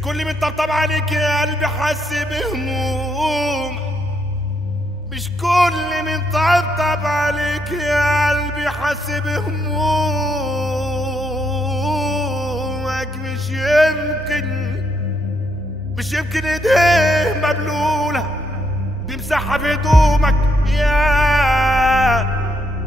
مش كل من طبطب عليك يا قلبي حس بهموم. مش كل من طبطب عليك يا قلبي حس بهمومك مش يمكن مش يمكن إيديه مبلولة تمسحها في هدومك يا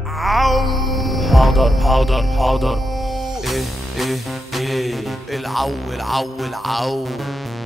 عو حاضر حاضر حاضر. إيه إيه إيه. العو العو العو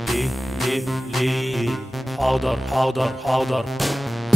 ليه ليه ليه؟ حاضر حاضر حاضر.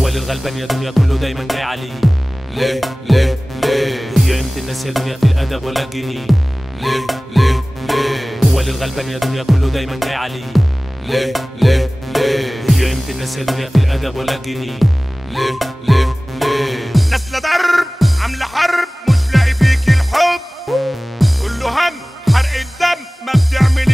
هو للغلبان يا دنيا كله دايما جاي عليه. ليه ليه ليه؟ هي قيمة الناس يا دنيا في الأدب ولا الجنيه؟ ليه ليه ليه؟ هو للغلبان يا دنيا كله دايما جاي عليه. ليه ليه ليه؟ هي قيمة الناس يا دنيا في الأدب ولا الجنيه؟ ليه ليه؟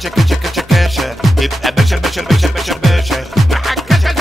بشر بشر بشر بشر معاك بشر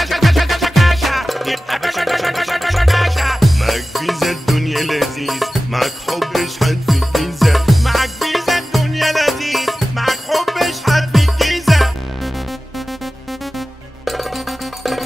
معاك فيزا الدنيا لذيذ معاك حب في الجيزة معاك فيزا الدنيا لذيذ معاك حب في الجيزة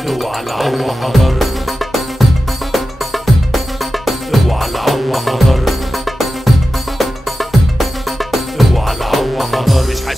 اوعى العو حضر اوعى العو حضر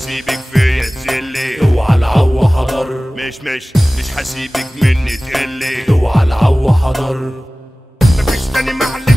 هسيبك فيا تزلي اوعى العو حضر. مش مش مش هسيبك مني تقلي. اوعى العو حضر. مفيش تاني معلش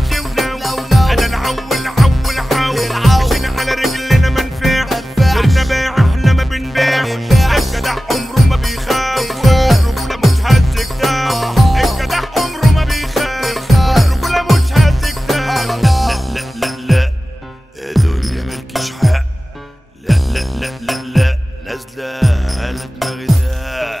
لا لا لا لا. نازلة على دماغي ده.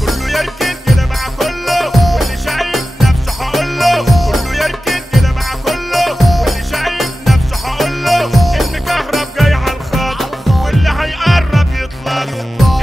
كله يركن كده مع كله. واللي شايف نفسه هقوله. كله يركن كده مع كله. واللي شايف نفسه هقوله. المكهرب جاي على الخط واللي هيقرب يطلع.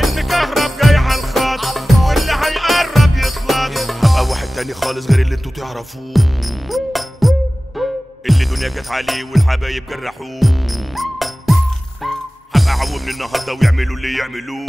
المكهرب جاي على الخط واللي هيقرب يطلع. هبقى واحد تاني خالص غير اللي أنتوا تعرفوه. اللي دنيا جت عليه والحبايب جرحوه. عو من النهارده ويعملوا اللي يعملوه.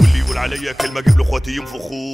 واللي يقول عليا كلمة أجيب له اخواتي ينفخوه.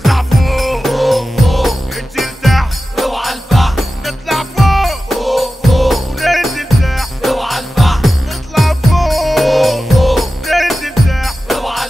نطلع فوق. ننزل تحت. اوعى الفحم. نطلع فوق. فوق فوق وننزل تحت. اوعى الفحم. نطلع فوق. فوق ننزل تحت. اوعى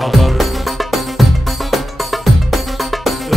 حضر.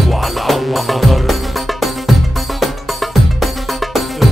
اوعى العو حضر.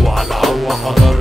اوعى العو حضر.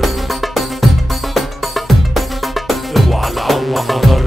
اوعى العو حضر.